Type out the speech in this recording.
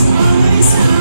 Christ.